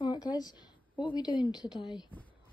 Alright guys, what are we doing today?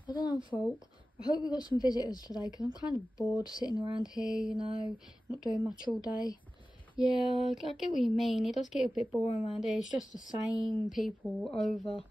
I don't know folk. I hope we got some visitors today because I'm kind of bored sitting around here, you know, not doing much all day. Yeah, I get what you mean. It does get a bit boring around here. It's just the same people over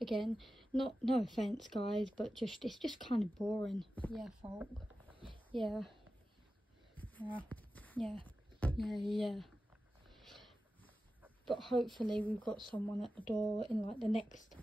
again. Not no offense guys, but just it's just kind of boring. Yeah, folk. Yeah. Yeah. Yeah. Yeah, yeah. But hopefully we've got someone at the door in like the next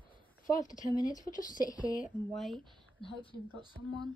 five to ten minutes. We'll just sit here and wait and hopefully we've got someone.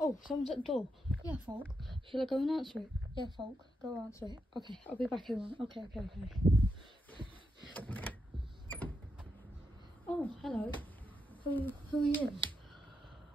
Oh, someone's at the door. Yeah, folk. Should I go and answer it? Yeah, folk. Go answer it. Okay, I'll be back in everyone. Okay, okay, okay. Oh, hello. Who who are you?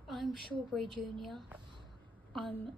I'm Strawberry Junior. I'm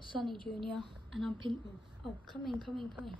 Sunny Junior and I'm Pinkball. Oh, come in, come in, come in.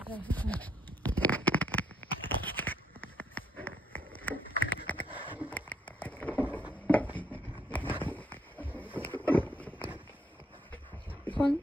Okay, okay. Come on.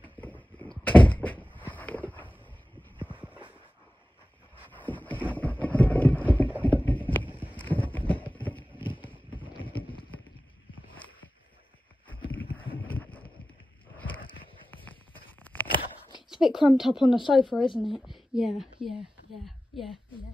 It's a bit crumped up on the sofa, isn't it? Yeah, yeah, yeah, yeah, yeah,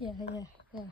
yeah, yeah, yeah.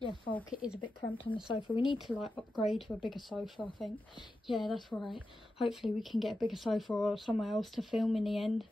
Yeah, folk, it is a bit cramped on the sofa. We need to like upgrade to a bigger sofa, I think. Yeah, that's right. Hopefully we can get a bigger sofa or somewhere else to film in the end.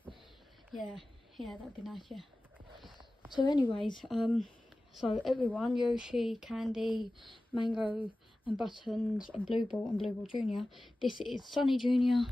Yeah, yeah, that'd be nice, yeah. So anyways, um, so everyone, Yoshi, Candy, Mango and Buttons and Blue Ball and Blue Ball Junior. This is Sunny Junior,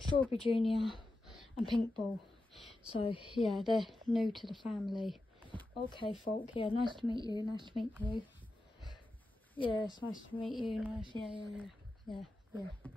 Strawberry Junior and Pink Ball. So yeah, they're new to the family. Okay, folk. Yeah, nice to meet you. Nice to meet you. Yeah, it's nice to meet you. Nice. Yeah, yeah, yeah, yeah, yeah.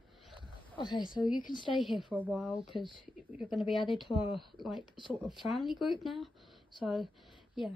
Okay, so you can stay here for a while because you're going to be added to our like sort of family group now. So, yeah,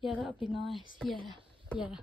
yeah, that'd be nice. Yeah, yeah.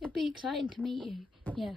It'd be exciting to meet you. Yeah.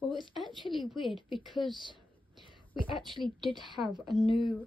Well, it's actually weird because we actually did have a new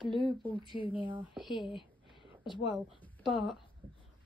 Blue Ball Junior here as well, but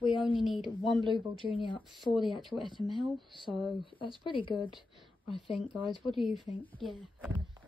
we only need one Blue Ball Junior for the actual SML, so that's pretty good, I think, guys. What do you think? Yeah,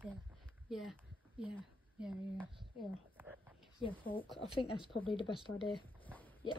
yeah, yeah, yeah, yeah, yeah, yeah, yeah, folk. I think that's probably the best idea. Yeah.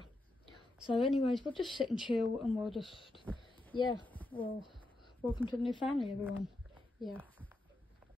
So, anyways, we'll just sit and chill, and we'll just, yeah, well, welcome to the new family, everyone. Yeah.